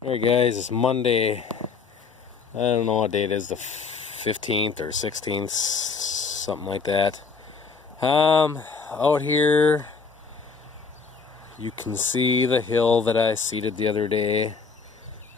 Alright guys, it's Monday. I don't know what date it is, the 15th or 16th, something like that. Um, out here, you can see the hill that I seeded the other day.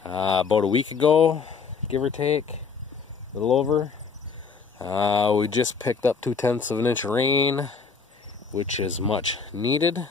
Uh, about a week ago, give or take, a little over. Uh, we just picked up two tenths of an inch of rain, which is much needed.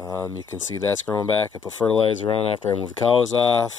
Um, you can see that's growing back. I put fertilizer on after I moved the cows off.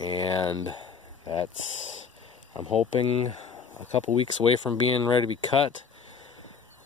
And that's, I'm hoping, a couple weeks away from being ready to be cut.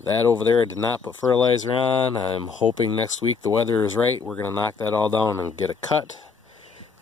That over there I did not put fertilizer on. I'm hoping next week the weather is right. We're going to knock that all down and get a cut.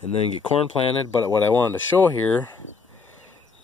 And then get corn planted. But what I wanted to show here,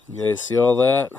you guys see all that?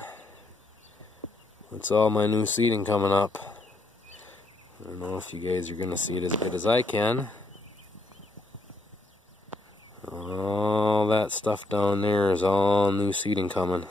That's all my new seeding coming up. I don't know if you guys are going to see it as good as I can. All that stuff down there is all new seeding coming.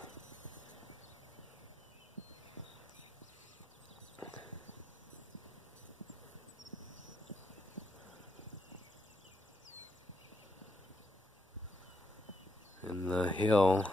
And the hill,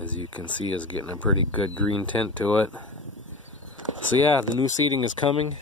as you can see, is getting a pretty good green tint to it. So yeah, the new seeding is coming.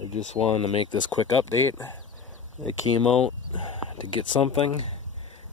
I just wanted to make this quick update. I came out to get something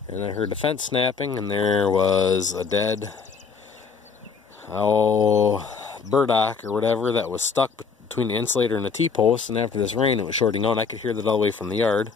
and I heard the fence snapping and there was a dead oh burdock or whatever that was stuck between the insulator and the T-post and after this rain it was shorting out. I could hear that all the way from the yard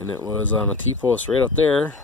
and it was on a T-post right up there.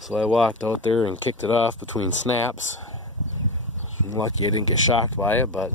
So I walked out there and kicked it off between snaps. Lucky I didn't get shocked by it, but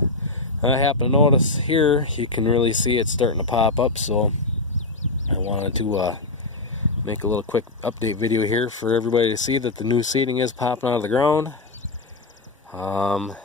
I happen to notice here, you can really see it starting to pop up, so I wanted to uh, make a little quick update video here for everybody to see that the new seeding is popping out of the ground. Um,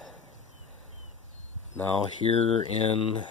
now here in,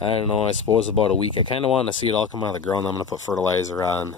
I don't know, I suppose about a week, I kind of want to see it all come out of the ground. I'm going to put fertilizer on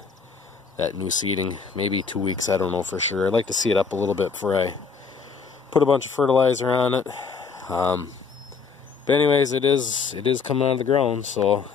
that new seeding, maybe two weeks, I don't know for sure. I'd like to see it up a little bit before I put a bunch of fertilizer on it. Um, but anyways, it is it is coming out of the ground, so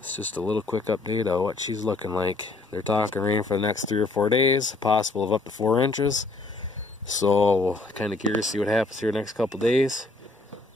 it's just a little quick update of what she's looking like. They're talking rain for the next three or four days, possible of up to four inches. So kind of curious to see what happens here next couple days.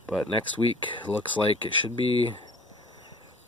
But next week looks like it should be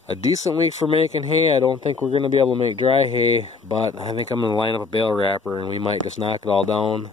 a decent week for making hay. I don't think we're going to be able to make dry hay, but I think I'm going to line up a bale wrapper and we might just knock it all down.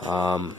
Um,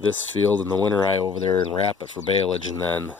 this field in the winter rye over there and wrap it for baleage and then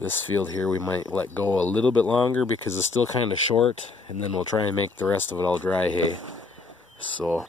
this field here we might let go a little bit longer because it's still kind of short and then we'll try and make the rest of it all dry hay. So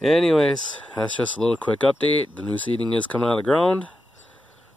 anyways that's just a little quick update. The new seeding is coming out of the ground.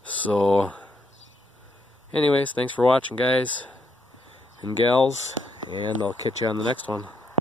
So anyways thanks for watching guys and gals and I'll catch you on the next one